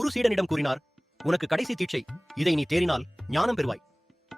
குரு சீடனிடம் கூறினார் உனக்கு கடைசி தீட்சை. இதை நீ தேறினால் ஞானம் பெறுவாய்.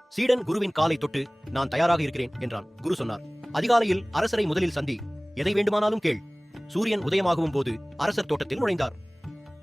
சீடன் குருவின் காலை தொட்டு நான் தயாராக இருக்கிறேன் என்றான். குரு சொன்னார் அதிகாலையில் அரசரை முதலில் சந்தி. எதை வேண்டுமானாலும் கேள். சூரியன் உதயமாகும் போது அரசர் தோட்டத்தில் நுழைந்தார்.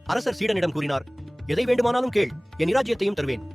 அரசர் சீடனிடம் கூறினார் எதை வேண்டுமானாலும் கேள் என் இராஜ்யத்தையும் தருவேன்.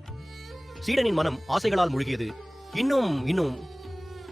சீடனின் மனம் ஆசைகளால் மூழ்கியது. இன்னும் இன்னும்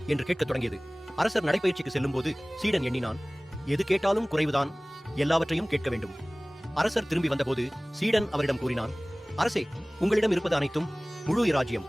என்று கேட்கத் தொடங்கியது. அரசர் நடைப்பயிற்சிக்கு செல்லும்போது சீடன் எண்ணினான் எது கேட்டாலும் குறைவுதான். எல்லாவற்றையும் கேட்க வேண்டும். அரசர் திரும்பி வந்தபோது சீடன் அவரிடம் கூறினான் அரசே உங்களிடம் இருப்பது அனைத்தும் முழு இராஜ்யம்.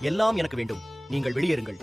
எல்லாம் எனக்கு வேண்டும். நீங்கள் வெளியேறுங்கள்.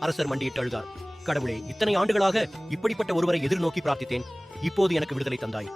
அரசர் மண்டியிட்டு அழுதார் கடவுளே இத்தனை ஆண்டுகளாக இப்படிப்பட்ட ஒருவரை எதிர்நோக்கி பிரார்த்தித்தேன். இப்போது எனக்கு விடுதலை தந்தாய்.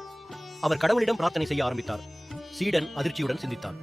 அவர் கடவுளிடம் பிரார்த்தனை செய்ய ஆரம்பித்தார். சீடன் அதிர்ச்சியுடன் சிந்தித்தான்.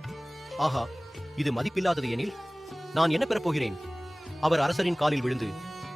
ஆஹா இது மதிப்பில்லாதது எனில் நான் என்ன பெறப்போகிறேன்? அவர் அரசரின் காலில் விழுந்து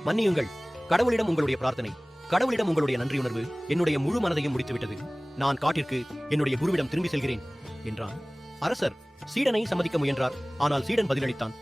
மன்னியுங்கள் கடவுளிடம் உங்களுடைய பிரார்த்தனை. கடவுளிடம் உங்களுடைய நன்றியுணர்வு என்னுடைய முழு மனதையும் முடித்துவிட்டது. நான் காட்டிற்கு என்னுடைய குருவிடம் திரும்பி செல்கிறேன் என்றான். அரசர் சீடனை சம்மதிக்க முயன்றார் ஆனால் சீடன் பதிலளித்தான்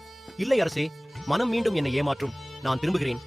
இல்லை அரசே மனம் மீண்டும் என்னை ஏமாற்றும் நான் திரும்புகிறேன்.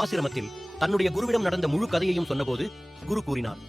ஆசிரமத்தில் தன்னுடைய குருவிடம் நடந்த முழு கதையையும் சொன்னபோது குரு கூறினார்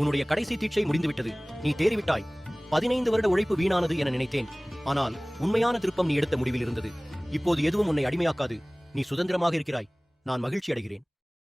உன்னுடைய கடைசி தீட்சை முடிந்துவிட்டது நீ தேறிவிட்டாய். பதினைந்து வருட உழைப்பு வீணானது என நினைத்தேன் ஆனால் உண்மையான திருப்பம் நீ எடுத்த முடிவில் இருந்தது. இப்போது எதுவும் உன்னை அடிமையாக்காது நீ சுதந்திரமாக இருக்கிறாய். நான் மகிழ்ச்சி அடைகிறேன்